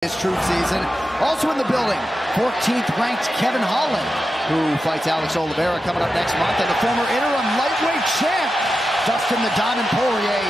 His truth season. Also in the building, 14th ranked Kevin Holland, who fights Alex Oliveira coming up next month, and the former interim lightweight champ, Dustin the Diamond Poirier,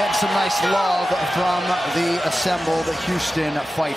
gets some nice love from the assembled Houston fight.